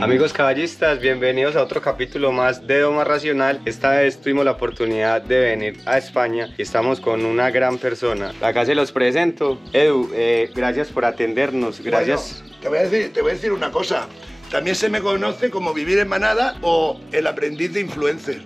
Amigos caballistas, bienvenidos a otro capítulo más de Doma Racional. Esta vez tuvimos la oportunidad de venir a España y estamos con una gran persona. Acá se los presento. Edu, eh, gracias por atendernos. Gracias. Te voy a decir una cosa. También se me conoce como vivir en manada o el aprendiz de influencer.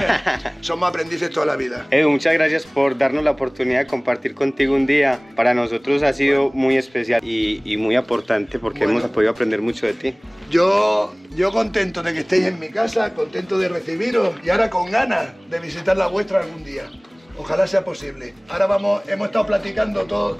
Somos aprendices toda la vida. Edu, muchas gracias por darnos la oportunidad de compartir contigo un día. Para nosotros ha sido muy especial y, y muy aportante porque Bueno. hemos podido aprender mucho de ti. Yo, yo contento de que estéis en mi casa, contento de recibiros y ahora con ganas de visitar la vuestra algún día. Ojalá sea posible. Ahora vamos, hemos estado platicando todo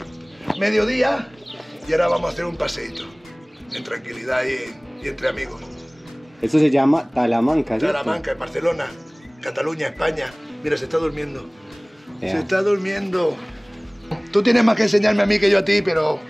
mediodía y ahora vamos a hacer un paseíto en tranquilidad y, y entre amigos. Esto se llama Talamanca, ¿cierto? Salamanca, en Barcelona, Cataluña, España. Mira, se está durmiendo. Se está durmiendo. Tú tienes más que enseñarme a mí que yo a ti, pero.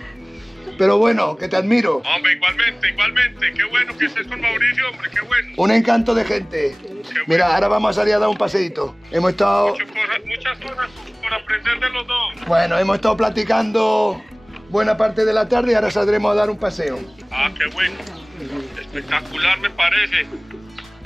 Pero bueno, que te admiro. Hombre, igualmente, igualmente. Qué bueno que estés con Mauricio, hombre, qué bueno. Un encanto de gente. Mira, ahora vamos a salir a dar un paseíto. Hemos estado. Muchas cosas, muchas cosas por aprender de los dos. Bueno, hemos estado platicando buena parte de la tarde y ahora saldremos a dar un paseo. Ah, qué bueno. Espectacular me parece.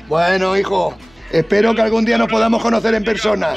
Bueno, hijo, espero que algún día nos podamos conocer en persona.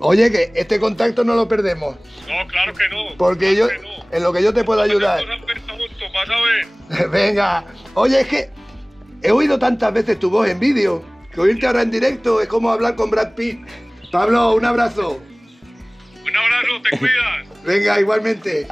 Oye, que este contacto no lo perdemos. No, claro que no. Porque yo, claro que no. en lo que yo te puedo ayudar. Vas a ver. Venga, oye, es que he oído tantas veces tu voz en vídeo que oírte ahora en directo es como hablar con Brad Pitt. Pablo, un abrazo. Un abrazo, te cuidas. Venga, igualmente.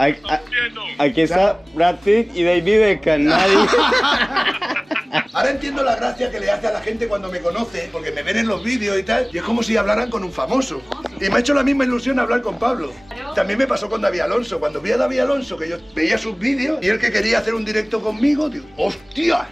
Aquí está Brad Pitt y David Beckham. Nadie. Ahora entiendo la gracia que le hace a la gente cuando me conoce, porque me ven en los vídeos y tal, y es como si hablaran con un famoso. Y me ha hecho la misma ilusión hablar con Pablo. También me pasó con David Alonso. Cuando vi a David Alonso, que yo veía sus vídeos, y él que quería hacer un directo conmigo, digo, ¡hostia!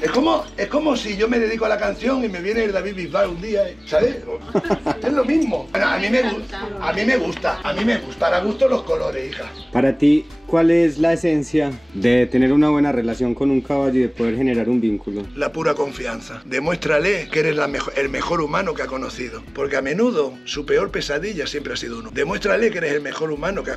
Es como, es como si yo me dedico a la canción y me viene el David Bisbal un día, ¿sabes? Es lo mismo. Bueno, a mí me gusta, a mí me gusta, a mí me gusta. Para gusto los colores, hija. Para ti, ¿cuál es la esencia de tener una buena relación con un caballo y de poder generar un vínculo? la pura confianza. Demuéstrale que eres la mejo- el mejor humano que ha conocido, porque a menudo su peor pesadilla siempre ha sido uno. Demuéstrale que eres el mejor humano que has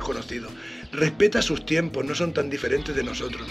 conocido. Respeta sus tiempos, no son tan diferentes de nosotros.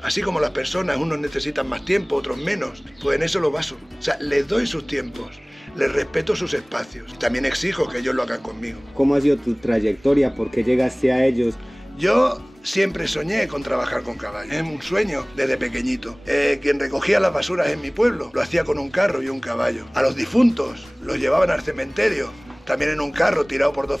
Así como las personas, unos necesitan más tiempo, otros menos, pues en eso lo baso. O sea, les doy sus tiempos, les respeto sus espacios. También exijo que ellos lo hagan conmigo. ¿Cómo ha sido tu trayectoria? ¿Por qué llegaste a ellos? Yo siempre soñé con trabajar con caballos. Es un sueño desde pequeñito. Eh, quien recogía las basuras en mi pueblo lo hacía con un carro y un caballo. A los difuntos los llevaban al cementerio. También en un carro tirado por dos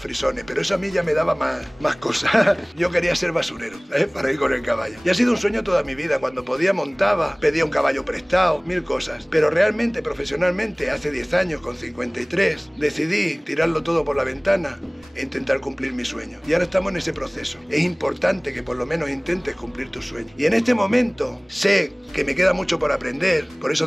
frisones, pero eso a mí ya me daba más, más cosas. Yo quería ser basurero, ¿eh? para ir con el caballo. Y ha sido un sueño toda mi vida. Cuando podía montaba, pedía un caballo prestado, mil cosas. Pero realmente, profesionalmente, hace 10 años, con 53, decidí tirarlo todo por la ventana e intentar cumplir mi sueño. Y ahora estamos en ese proceso. Es importante que por lo menos intentes cumplir tu sueño. Y en este momento sé que me queda mucho por aprender, por eso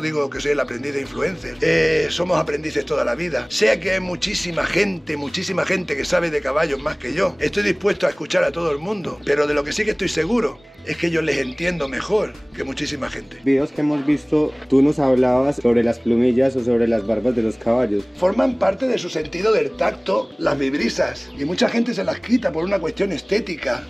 digo que soy el aprendiz de influencer. Eh, somos aprendices toda la vida. Sé que hay muchísima gente, muchísima gente que sabe de caballos más que yo. Estoy dispuesto a escuchar a todo el mundo, pero de lo que sí que estoy seguro es que yo les entiendo mejor que muchísima gente. Videos que hemos visto, tú nos hablabas sobre las plumillas o sobre las barbas de los caballos. Forman parte de su sentido del tacto las vibrisas y mucha gente se las quita por una cuestión estética.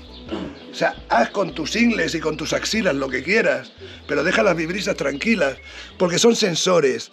O sea, haz con tus ingles y con tus axilas lo que quieras, pero deja las vibrisas tranquilas, porque son sensores.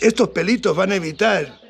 Estos pelitos van a evitar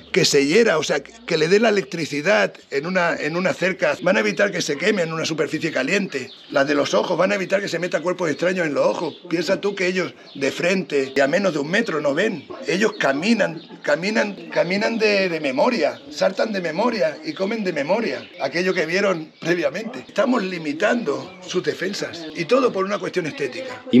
que se hiera, o sea, que le dé la electricidad en una, en una cerca, van a evitar que se queme en una superficie caliente. Las de los ojos van a evitar que se meta cuerpos extraños en los ojos. Piensa tú que ellos de frente y a menos de un metro no ven. Ellos caminan, caminan, caminan de, de memoria, saltan de memoria y comen de memoria aquello que vieron previamente. Estamos limitando sus defensas y todo por una cuestión estética. Y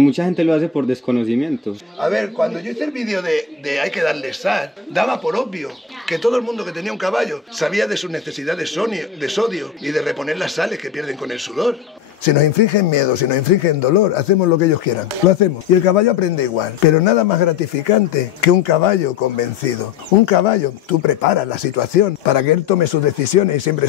mucha gente lo hace por desconocimiento. A ver, cuando yo hice el vídeo de, de hay que darle sal, daba por obvio que todo el mundo que tenía un caballo sabía de sus necesidades de sodio y de reponer las sales que pierden con el sudor. Si nos infringen miedo, si nos infringen dolor, hacemos lo que ellos quieran. Lo hacemos. Y el caballo aprende igual. Pero nada más gratificante que un caballo convencido. Un caballo, tú preparas la situación para que él tome sus decisiones y siempre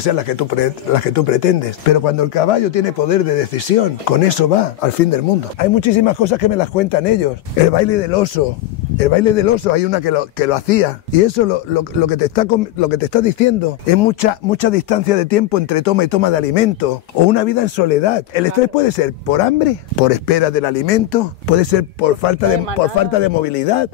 sean las que tú, las que tú pretendes. Pero cuando el caballo tiene poder de decisión, con eso va al fin del mundo. Hay muchísimas cosas que me las cuentan ellos. El baile del oso, El baile del oso hay una que lo, que lo hacía. Y eso lo, lo- que te está, lo que te está diciendo es mucha, mucha distancia de tiempo entre toma y toma de alimento. O una vida en soledad. El estrés puede ser por hambre, por espera del alimento, puede ser por falta de, por falta de movilidad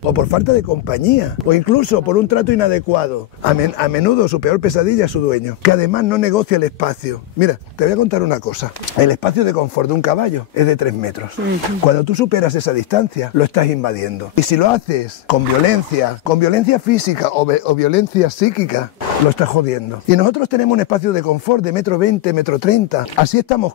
o por falta de compañía. O incluso por un trato inadecuado. A, men- a menudo su peor pesadilla es su dueño, que además no negocia el espacio. Mira, te voy a contar una cosa. El espacio de confort de un caballo es de 3 metros. Cuando tú superas esa distancia, lo estás invadiendo. Y si lo haces con violencia, con violencia física o, o violencia psíquica, lo estás jodiendo. Y nosotros tenemos un espacio de confort de metro 20, metro 30. Así estamos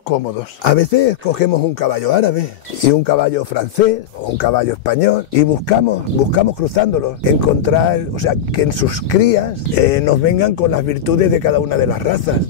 cómodos. A veces cogemos un caballo árabe y un caballo francés o un caballo español y buscamos, buscamos cruzándolos, encontrar, o sea, que en sus crías eh, nos vengan con las virtudes de cada una de las razas.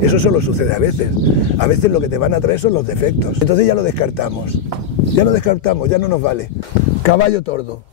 Eso solo sucede a veces. A veces lo que te van a traer son los defectos. Entonces ya lo descartamos. Ya lo descartamos, ya no nos vale. Caballo tordo.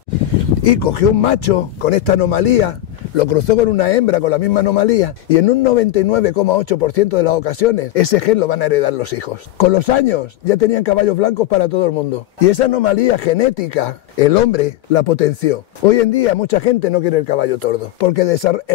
Y cogió un macho con esta anomalía, lo cruzó con una hembra con la misma anomalía y en un 99,8% de las ocasiones ese gen lo van a heredar los hijos. Con los años ya tenían caballos blancos para todo el mundo. Y esa anomalía genética, el hombre la potenció. Hoy en día mucha gente no quiere el caballo tordo, porque el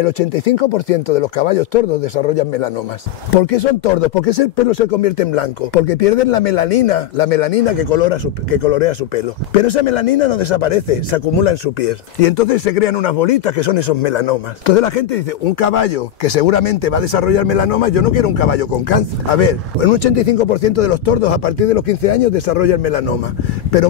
85% de los caballos tordos desarrollan melanomas. ¿Por qué son tordos? ¿Por qué ese pelo se convierte en blanco? Porque pierden la melanina, la melanina que, colora su- que colorea su pelo. Pero esa melanina no desaparece, se acumula en su piel. Y entonces se crean unas bolitas que son esos melanomas. Entonces la gente dice, un caballo que seguramente va a desarrollar melanomas, yo no quiero un caballo con cáncer. A ver, un 85% de los tordos a partir de los 15 años desarrollan melanoma, pero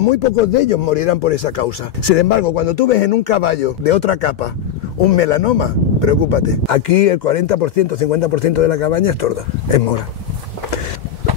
muy pocos de ellos morirán por esa causa. Sin embargo, cuando tú ves en un caballo de otra capa un melanoma, preocúpate. Aquí el 40%, 50% de la cabaña es torda, es mora.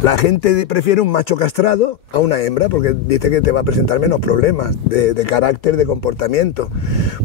La gente prefiere un macho castrado a una hembra porque dice que te va a presentar menos problemas de, de carácter, de comportamiento.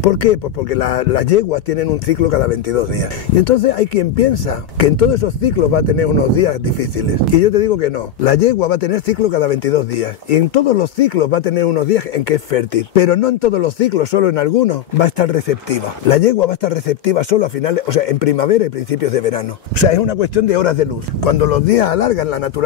¿Por qué? Pues porque la- las yeguas tienen un ciclo cada 22 días. Y entonces hay quien piensa que en todos esos ciclos va a tener unos días difíciles. Y yo te digo que no. La yegua va a tener ciclo cada 22 días. Y en todos los ciclos va a tener unos días en que es fértil. Pero no en todos los ciclos, solo en algunos va a estar receptiva. La yegua va a estar receptiva solo a finales, o sea, en primavera y principios de verano. O sea, es una cuestión de horas de luz. Cuando los días alargan la naturaleza,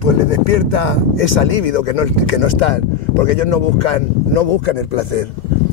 pues les despierta esa libido que no, que no está, porque ellos no buscan, no buscan el placer.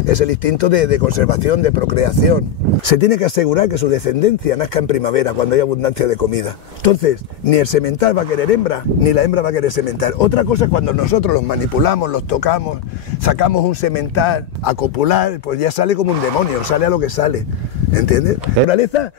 Es el instinto de, de conservación, de procreación. Se tiene que asegurar que su descendencia nazca en primavera, cuando hay abundancia de comida. Entonces, ni el semental va a querer hembra, ni la hembra va a querer semental. Otra cosa es cuando nosotros los manipulamos, los tocamos, sacamos un semental a copular, pues ya sale como un demonio, sale a lo que sale. ¿Entiendes? La naturaleza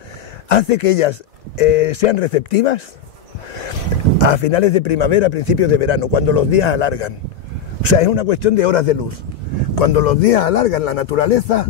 hace que ellas eh, sean receptivas a finales de primavera, principios de verano, cuando los días alargan. O sea, es una cuestión de horas de luz. Cuando los días alargan la naturaleza,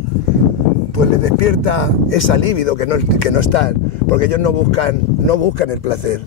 pues les despierta esa libido que no, que no está, porque ellos no buscan, no buscan el placer.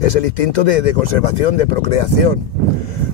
Es el instinto de, conservación, de procreación.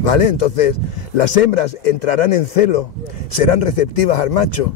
¿Vale? Entonces, las hembras entrarán en celo, serán receptivas al macho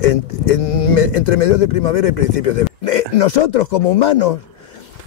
entre medios de primavera y principios de Eh, Nosotros, como humanos,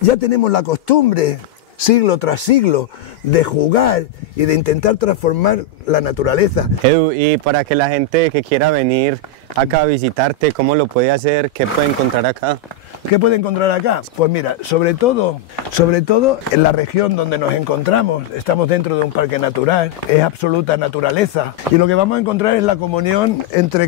ya tenemos la costumbre, siglo tras siglo, de jugar y de intentar transformar la naturaleza. Edu, y para que la gente que quiera venir acá a visitarte, ¿cómo lo puede hacer? ¿Qué puede encontrar acá? ¿Qué puede encontrar acá? Pues mira, sobre todo, sobre todo en la región donde nos encontramos, estamos dentro de un parque natural, es absoluta naturaleza y lo que vamos a encontrar es la comunión entre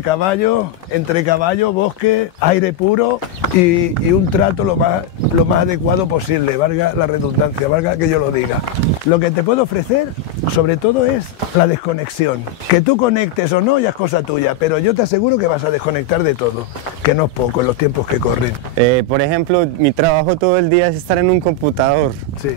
caballo, entre caballo, bosque, aire puro y, y un trato lo más, lo más adecuado posible, valga la redundancia, valga que yo lo diga. Lo que te puedo ofrecer, sobre todo, es la desconexión. Que tú conectes o no ya es cosa tuya, pero yo te aseguro que vas a desconectar de todo, que no es poco en los tiempos que corren. Eh, por ejemplo, mi trabajo todo el día es estar en un computador. Sí.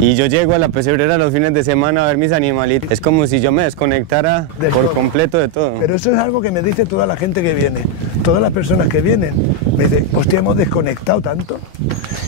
Y yo llego a la pesebrera los fines de semana a ver mis animalitos. Es como si yo me desconectara De por todo. completo de todo. Pero eso es algo que me dice toda la gente que viene, todas las personas que vienen. Me dicen, hostia, hemos desconectado tanto.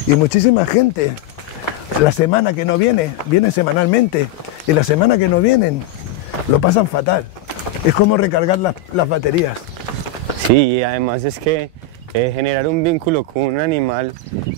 Y muchísima gente, la semana que no viene, viene semanalmente. Y la semana que no vienen, lo pasan fatal. Es como recargar las, las baterías. Sí, y además es que eh, generar un vínculo con un animal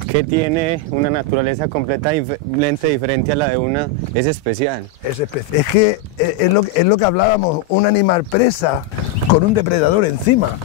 que tiene una naturaleza completamente diferente a la de una es especial. Es, espe- es que eh, es lo, es lo que hablábamos, un animal presa con un depredador encima.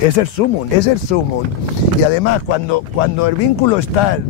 Es el sumum, es el sumum. Y además, cuando, cuando el vínculo es tal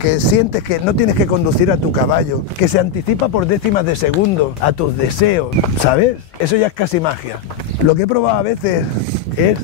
que sientes que no tienes que conducir a tu caballo, que se anticipa por décimas de segundo a tus deseos, ¿sabes? Eso ya es casi magia. Lo que he probado a veces es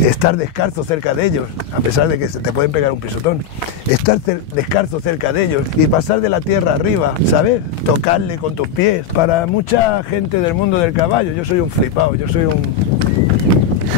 estar descalzo cerca de ellos, a pesar de que se te pueden pegar un pisotón. Estar descalzo cerca de ellos y pasar de la tierra arriba, ¿sabes? Tocarle con tus pies. Para mucha gente del mundo del caballo, yo soy un flipado, yo soy un,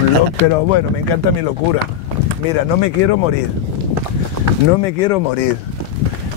un loco, pero bueno, me encanta mi locura. Mira, no me quiero morir, no me quiero morir.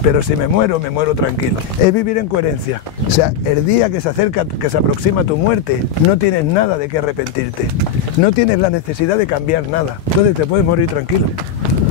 Pero si me muero, me muero tranquilo. Es vivir en coherencia. O sea, el día que se acerca, que se aproxima tu muerte, no tienes nada de qué arrepentirte. No tienes la necesidad de cambiar nada. Entonces te puedes morir tranquilo.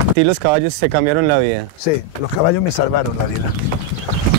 A ti los caballos se cambiaron la vida. Sí, los caballos me salvaron la vida.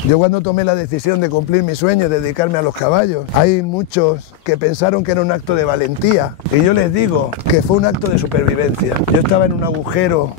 Yo cuando tomé la decisión de cumplir mi sueño, de dedicarme a los caballos, hay muchos que pensaron que era un acto de valentía y yo les digo que fue un acto de supervivencia. Yo estaba en un agujero,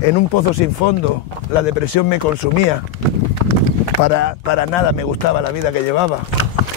en un pozo sin fondo, la depresión me consumía, para, para nada me gustaba la vida que llevaba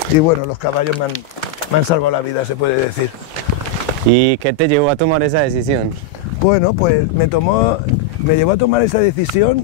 y bueno, los caballos me han, me han salvado la vida, se puede decir. ¿Y qué te llevó a tomar esa decisión? Bueno, pues me tomó, me llevó a tomar esa decisión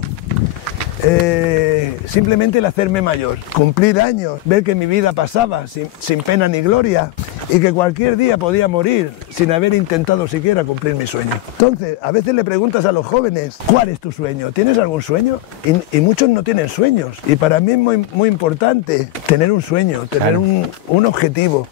eh, simplemente el hacerme mayor, cumplir años, ver que mi vida pasaba sin, sin pena ni gloria y que cualquier día podía morir sin haber intentado siquiera cumplir mi sueño. Entonces, a veces le preguntas a los jóvenes, ¿cuál es tu sueño? ¿Tienes algún sueño? Y, y muchos no tienen sueños. Y para mí es muy, muy importante tener un sueño, tener Claro. un, un objetivo.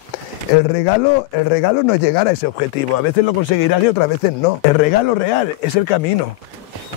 El regalo, el regalo no es llegar a ese objetivo. A veces lo conseguirás y otras veces no. El regalo real es el camino.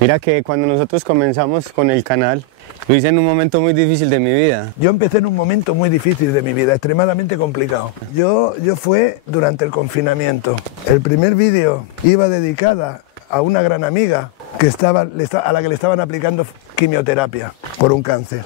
Mira que cuando nosotros comenzamos con el canal, lo hice en un momento muy difícil de mi vida. Yo empecé en un momento muy difícil de mi vida, extremadamente complicado. Yo, yo fue durante el confinamiento. El primer vídeo iba dedicada a una gran amiga que estaba, a la que le estaban aplicando quimioterapia por un cáncer.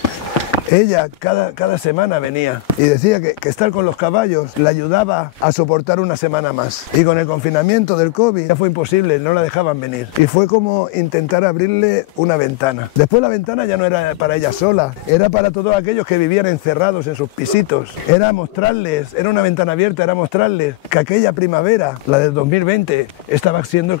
Ella cada, cada semana venía y decía que, que estar con los caballos la ayudaba a soportar una semana más. Y con el confinamiento del COVID ya fue imposible, no la dejaban venir. Y fue como intentar abrirle una ventana. Después la ventana ya no era para ella sola, era para todos aquellos que vivían encerrados en sus pisitos. Era mostrarles, era una ventana abierta, era mostrarles que aquella primavera, la del 2020, estaba siendo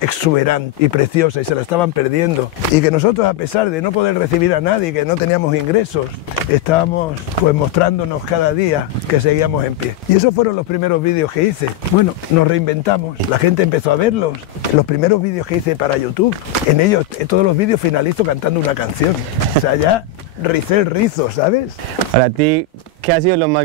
exuberante y preciosa y se la estaban perdiendo. Y que nosotros, a pesar de no poder recibir a nadie, que no teníamos ingresos, estábamos pues mostrándonos cada día que seguíamos en pie. Y esos fueron los primeros vídeos que hice. Bueno, nos reinventamos, la gente empezó a verlos. Los primeros vídeos que hice para YouTube, en ellos, en todos los vídeos finalizo cantando una canción. O sea, ya ricé el rizo, ¿sabes? Para ti, ¿qué ha sido lo más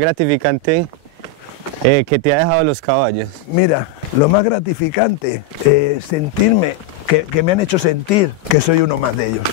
gratificante eh, que te ha dejado los caballos? Mira, lo más gratificante es sentirme, que, que me han hecho sentir que soy uno más de ellos.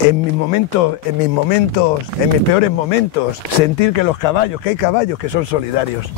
En mis momentos, en mis momentos, en mis peores momentos, sentir que los caballos, que hay caballos que son solidarios.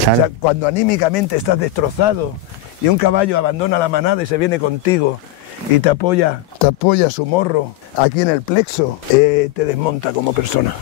O sea, cuando anímicamente estás destrozado y un caballo abandona la manada y se viene contigo y te apoya, te apoya su morro aquí en el plexo, eh, te desmonta como persona.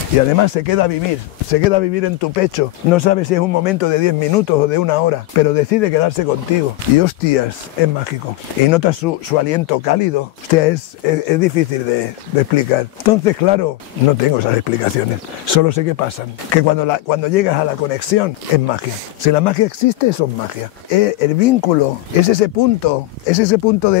Y además se queda a vivir, se queda a vivir en tu pecho. No sabes si es un momento de 10 minutos o de una hora, pero decide quedarse contigo. Y hostias, es mágico. Y notas su, su aliento cálido. Hostia, es, es, difícil de, explicar. Entonces, claro, no tengo esas explicaciones. Solo sé que pasan. Que cuando, la- cuando llegas a la conexión, es magia. Si la magia existe, eso es magia. Eh, el vínculo es ese punto, es ese punto de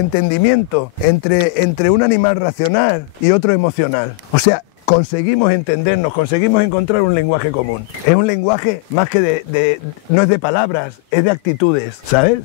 entendimiento entre, entre un animal racional y otro emocional. O sea, conseguimos entendernos, conseguimos encontrar un lenguaje común. Es un lenguaje más que de, de- no es de palabras, es de actitudes, ¿sabes?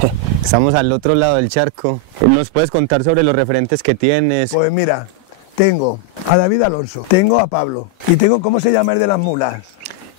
Estamos al otro lado del charco. ¿Nos puedes contar sobre los referentes que tienes? Pues mira, tengo a David Alonso, tengo a Pablo y tengo, ¿cómo se llama el de las mulas?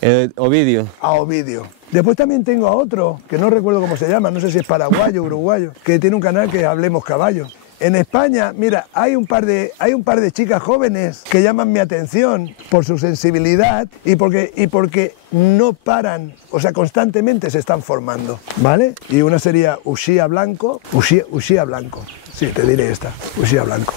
Eh, Ovidio. A Ovidio. Después también tengo a otro, que no recuerdo cómo se llama, no sé si es paraguayo uruguayo, que tiene un canal que Hablemos Caballos. En España, mira, hay un, par de, hay un par de chicas jóvenes que llaman mi atención por su sensibilidad y porque, y porque no paran, o sea, constantemente se están formando, ¿vale? Y una sería Ushia Blanco, Ushia, Ushia Blanco, sí, te diré esta, Ushia Blanco.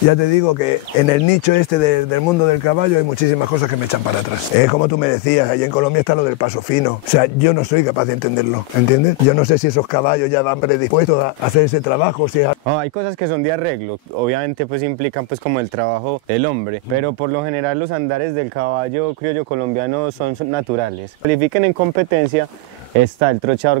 Ya te digo que en el nicho este de- del mundo del caballo hay muchísimas cosas que me echan para atrás. Es como tú me decías, allí en Colombia está lo del paso fino. O sea, yo no soy capaz de entenderlo, ¿entiendes? Yo no sé si esos caballos ya van predispuestos a hacer ese trabajo, No, hay cosas que son de arreglo, obviamente pues implican pues como el trabajo del hombre, pero por lo general los andares del caballo criollo colombiano son naturales. Califiquen en competencia está el trochador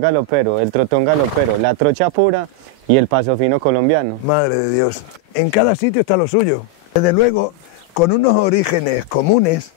galopero, el trotón galopero, la trocha pura y el paso fino colombiano. Madre de Dios. En cada sitio está lo suyo. Desde luego, con unos orígenes comunes,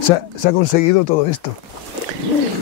se ha, se ha conseguido todo esto.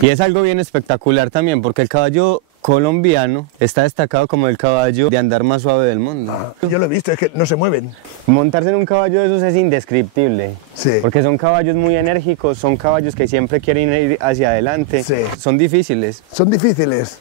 Y es algo bien espectacular también, porque el caballo colombiano está destacado como el caballo de andar más suave del mundo. Yo lo he visto, es que no se mueven. Montarse en un caballo de esos es indescriptible. Sí. Porque son caballos muy enérgicos, son caballos que siempre quieren ir hacia adelante. Sí. Son difíciles. Son difíciles.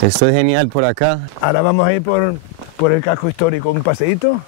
Esto es genial por acá. Ahora vamos a ir por, por el casco histórico, un paseíto.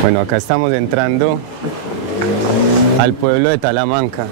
Bueno, acá estamos entrando al pueblo de Talamanca.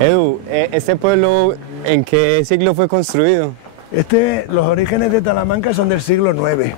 Edu, ¿este pueblo en qué siglo fue construido? Este, los orígenes de Talamanca son del siglo IX.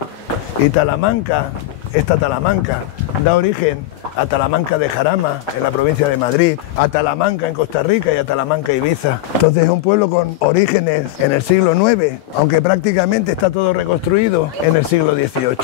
Y Talamanca, esta Talamanca, da origen a Talamanca de Jarama, en la provincia de Madrid, a Talamanca en Costa Rica y a Talamanca Ibiza. Entonces es un pueblo con orígenes en el siglo IX, aunque prácticamente está todo reconstruido en el siglo XVIII,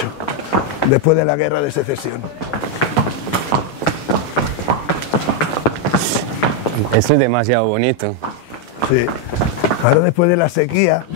después de la guerra de secesión. Esto es demasiado bonito. Sí. Ahora después de la sequía,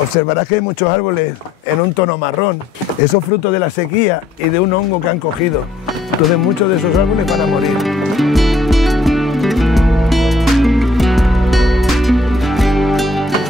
observarás que hay muchos árboles en un tono marrón. Eso es fruto de la sequía y de un hongo que han cogido. Entonces muchos de esos árboles van a morir.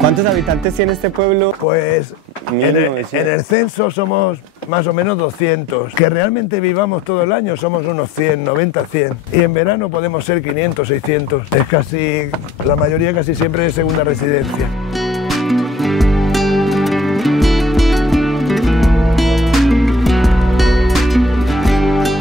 ¿Cuántos habitantes tiene este pueblo? Pues en el, 1900. en el censo somos más o menos 200. Que realmente vivamos todo el año somos unos 100, 90, 100. Y en verano podemos ser 500, 600. Es casi, la mayoría casi siempre es segunda residencia.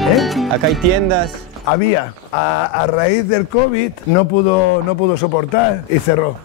¿Eh? Acá hay tiendas. Había, a, a raíz del COVID no pudo, no pudo soportar y cerró.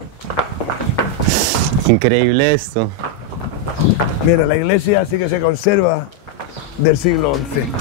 Increíble esto. Mira, la iglesia sí que se conserva del siglo XI.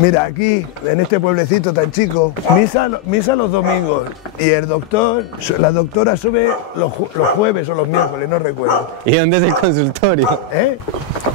Mira, aquí, en este pueblecito tan chico, misa, misa los domingos y el doctor, la doctora sube los, los jueves o los miércoles, no recuerdo. ¿Y dónde es el consultorio? ¿Eh?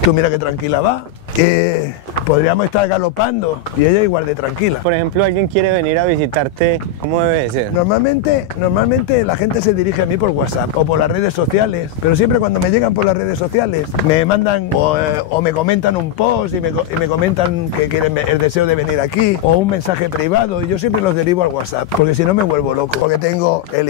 Tú mira qué tranquila va, que podríamos estar galopando y ella igual de tranquila. Por ejemplo, alguien quiere venir a visitarte, ¿cómo debe de ser? Normalmente, normalmente la gente se dirige a mí por WhatsApp o por las redes sociales, pero siempre cuando me llegan por las redes sociales me mandan o, eh, o me comentan un post y me, y me comentan que quieren el deseo de venir aquí o un mensaje privado y yo siempre los derivo al WhatsApp porque si no me vuelvo loco porque tengo el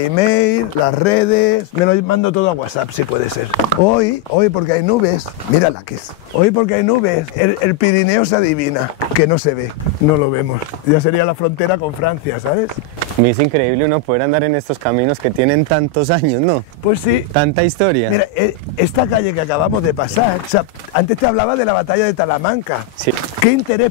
email, las redes, me lo mando todo a WhatsApp si puede ser. Hoy, hoy porque hay nubes, mira la que es. Hoy porque hay nubes, el, el Pirineo se adivina, que no se ve, no lo vemos. Ya sería la frontera con Francia, ¿sabes? Me es increíble uno poder andar en estos caminos que tienen tantos años, ¿no? Pues sí. Tanta historia. Mira, eh, esta calle que acabamos de pasar, o sea, antes te hablaba de la batalla de Talamanca. Sí. ¿Qué interés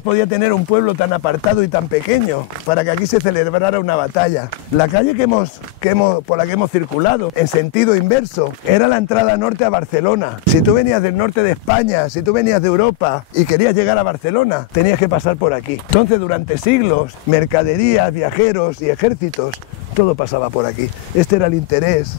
podía tener un pueblo tan apartado y tan pequeño para que aquí se celebrara una batalla? La calle que hemos, que hemos, por la que hemos circulado, en sentido inverso, era la entrada norte a Barcelona. Si tú venías del norte de España, si tú venías de Europa y querías llegar a Barcelona, tenías que pasar por aquí. Entonces, durante siglos, mercaderías, viajeros y ejércitos, todo pasaba por aquí. Este era el interés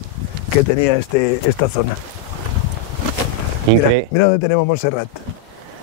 que tenía este, esta zona. Mira, mira dónde tenemos Montserrat.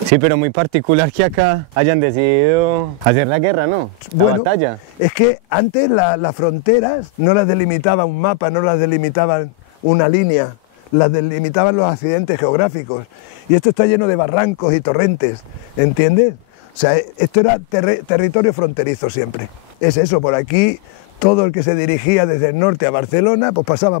Sí, pero muy particular que acá hayan decidido hacer la guerra, ¿no? La Bueno, batalla. Es que antes la- las fronteras no las delimitaba un mapa, no las delimitaban una línea, las delimitaban los accidentes geográficos. Y esto está lleno de barrancos y torrentes, ¿entiendes? O sea, esto era territorio fronterizo siempre. Es eso, por aquí todo el que se dirigía desde el norte a Barcelona, pues pasaba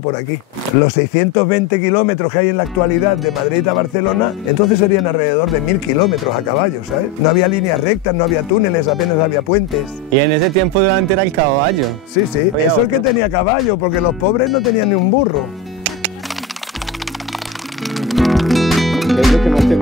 por aquí. Los 620 kilómetros que hay en la actualidad de Madrid a Barcelona, entonces serían alrededor de 1000 kilómetros a caballo, ¿sabes? No había líneas rectas, no había túneles, apenas había puentes. Y en ese tiempo durante era el caballo. Sí, sí, Había eso es el que otro. tenía caballo, porque los pobres no tenían ni un burro.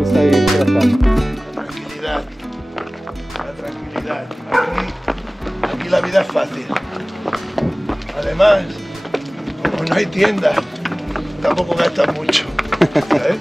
Gusta vivir por acá? Tranquilidad, la tranquilidad. Aquí, aquí la vida es fácil. Además, como no hay tiendas, tampoco gastas mucho. ¿sabes?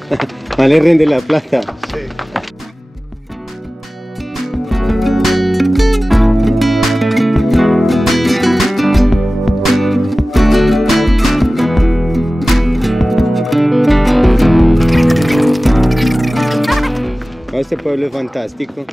Vale, rinde la plata. Sí. Este pueblo es fantástico.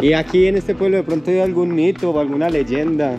Y aquí en este pueblo de pronto hay algún mito o alguna leyenda.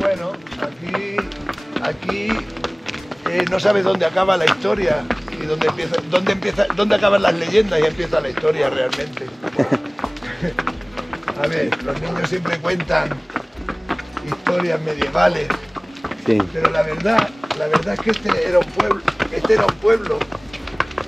Bueno, aquí, aquí eh, no sabes dónde acaba la historia y dónde empieza, dónde empieza, dónde acaban las leyendas y empieza la historia realmente. A ver, los niños siempre cuentan historias medievales, Sí. pero la verdad, la verdad es que este era un pueblo, este era un pueblo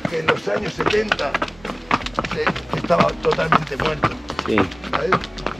que en los años 70 se- estaba totalmente muerto.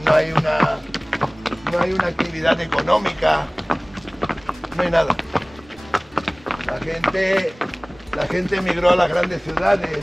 No hay una no hay una actividad económica, no hay nada. La gente, la gente emigró a las grandes ciudades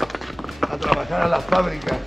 a trabajar a las fábricas.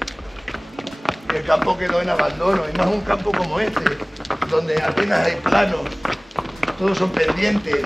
Y el campo quedó en abandono, y más un campo como este, donde apenas hay planos, todos son pendientes.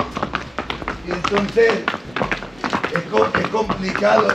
Y entonces es, es complicado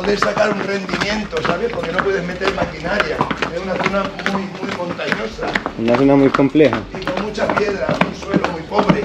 poder sacar un rendimiento, ¿sabes? Porque no puedes meter maquinaria. Es una zona muy, muy montañosa Una zona muy compleja. y con muchas piedras, un suelo muy pobre,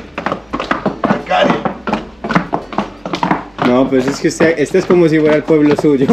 calcáreo. No, pues es que este, este es como si fuera el pueblo suyo.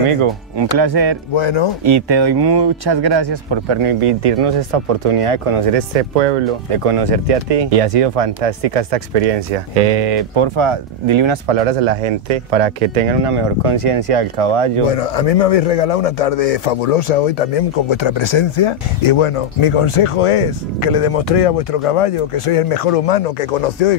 Amigo, un placer Bueno, y te doy muchas gracias por permitirnos esta oportunidad de conocer este pueblo, de conocerte a ti y ha sido fantástica esta experiencia. Eh, porfa, dile unas palabras a la gente para que tengan una mejor conciencia del caballo. bueno, a mí me habéis regalado una tarde fabulosa hoy también con vuestra presencia y bueno, mi consejo es que le demostréis a vuestro caballo que sois el mejor humano que conoció y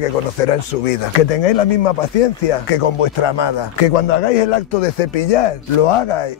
que conocerá en su vida. Que tengáis la misma paciencia que con vuestra amada. Que cuando hagáis el acto de cepillar, lo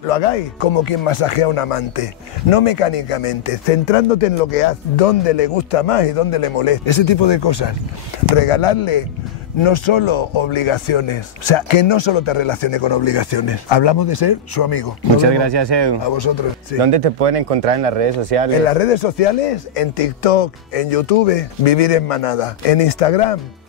lo hagáis como quien masajea a un amante. No mecánicamente, centrándote en lo que hace, dónde le gusta más y dónde le molesta. Ese tipo de cosas. Regalarle no solo obligaciones, o sea, que no solo te relacione con obligaciones. Hablamos de ser su amigo. Muchas gracias, Edu. A vosotros. sí. ¿Dónde te pueden encontrar en las redes sociales? En las redes sociales, en TikTok, en YouTube, Vivir en Manada. En Instagram,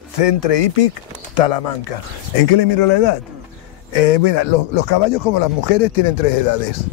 Centre Hípic Talamanca. ¿En qué le miro la edad? Eh, mira, los, los caballos como las mujeres tienen tres edades.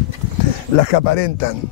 Las que aparentan,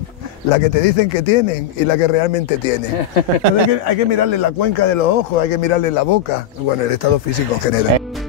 la que te dicen que tienen y la que realmente tienen. Hay, que, hay que mirarle la cuenca de los ojos, hay que mirarle la boca, bueno, el estado físico en general.